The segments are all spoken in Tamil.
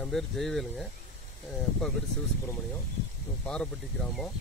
என் பேர் ஜெய்வேலுங்க. அப்பா பேர் சிவசுப்ரமணியம் பாரப்பட்டி கிராமம்.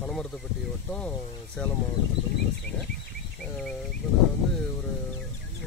பனமரத்தப்பட்டி வட்டம் சேலம் மாவட்டத்திலிருந்து பேசுகிறேங்க இப்போ நான் வந்து ஒரு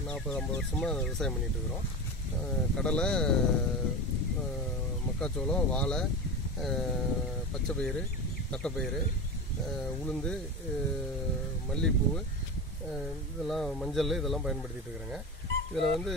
நாற்பது ஐம்பது வருஷமாக விவசாயம் பண்ணிகிட்டு இருக்கிறோம் கடலை மக்காச்சோளம் வாழை அஹ் பச்சைப்பயிறு தட்டைப்பயிறு உளுந்து மல்லிகைப்பூ இதெல்லாம் மஞ்சள் இதெல்லாம் பயன்படுத்திகிட்டு இருக்கிறேங்க இதில் வந்து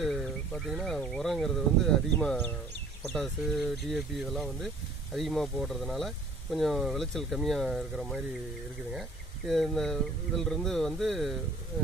பார்த்திங்கன்னா உரங்கிறது வந்து அதிகமாக பொட்டாசு டிஏபி இதெல்லாம் வந்து அதிகமாக போடுறதுனால கொஞ்சம் விளைச்சல் கம்மியாக இருக்கிற மாதிரி இருக்குதுங்க. இந்த இதிலிருந்து வந்து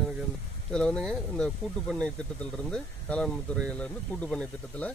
எனக்கு இதில் வந்துங்க இந்த கூட்டு பண்ணை திட்டத்திலிருந்து வேளாண்மை துறையிலேருந்து கூட்டு பண்ணை திட்டத்தில்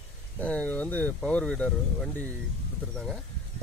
வந்து பவர் வீடர் வண்டி கொடுத்துருந்தாங்க.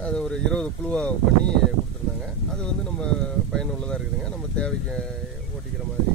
அது ஒரு இருபது குழுவாக பண்ணி கொடுத்துருந்தாங்க. அது வந்து நம்ம பயனுள்ளதாக இருக்குதுங்க. நம்ம தேவைக்கு ஓட்டிக்கிற மாதிரி.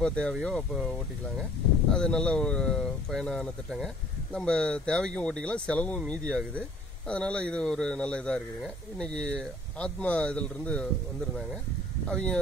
எப்போ தேவையோ அப்போ ஓட்டிக்கலாங்க. அது நல்ல ஒரு பயனான திட்டங்க. நம்ம தேவைக்கும் ஓட்டிக்கலாம் செலவும் மீதி ஆகுது. அதனால் இது ஒரு நல்ல இதாக இருக்குதுங்க. இன்றைக்கி ஆத்மா இதிலிருந்து வந்திருந்தாங்க. அவங்க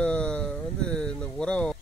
வந்து இந்த உரம்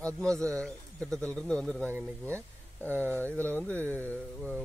ஆத்மா ச- திட்டத்திலிருந்து வந்திருந்தாங்க இன்றைக்கிங்க இதில் வந்து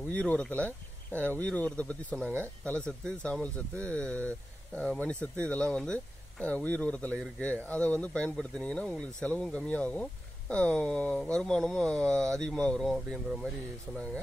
உயிர் உரத்தில் உயிர் உரத்தை பற்றி சொன்னாங்க. தலை சத்து சாமல் சத்து மணி சத்து இதெல்லாம் வந்து உயிர் உரத்தில் இருக்குது அதை வந்து பயன்படுத்தினீங்கன்னா உங்களுக்கு செலவும் கம்மியாகும். வருமானமும் அதிகமாக வரும் அப்படின்ற மாதிரி சொன்னாங்க.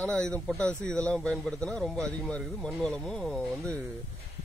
ஆனால் இது பொட்டாசு இதெல்லாம் பயன்படுத்தினா ரொம்ப அதிகமாக இருக்குது. மண் வளமும் வந்து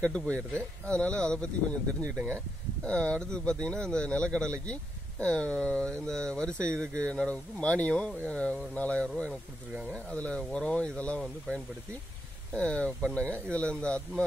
கெட்டு போயிடுது. அதனால் அதை பற்றி கொஞ்சம் தெரிஞ்சுக்கிட்டேங்க. அடுத்தது பார்த்திங்கன்னா இந்த நிலக்கடலைக்கு இந்த வரிசை இதுக்கு நடவுக்கு மானியம் ஒரு நாலாயிரம் ரூபா எனக்கு கொடுத்துருக்காங்க. அதில் உரம் இதெல்லாம் வந்து பயன்படுத்தி பண்ணேங்க. இதில் இந்த ஆத்மா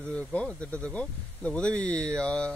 இதுக்கும் திட்டத்துக்கும் இந்த உதவி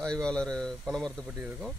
ஆய்வாளர் பணமரத்துப்பட்டி இதுக்கும்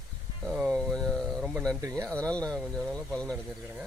கொஞ்சம் ரொம்ப நன்றிங்க. அதனால் நான் கொஞ்சம் நல்லா பலன் அடைஞ்சிருக்கிறேங்க.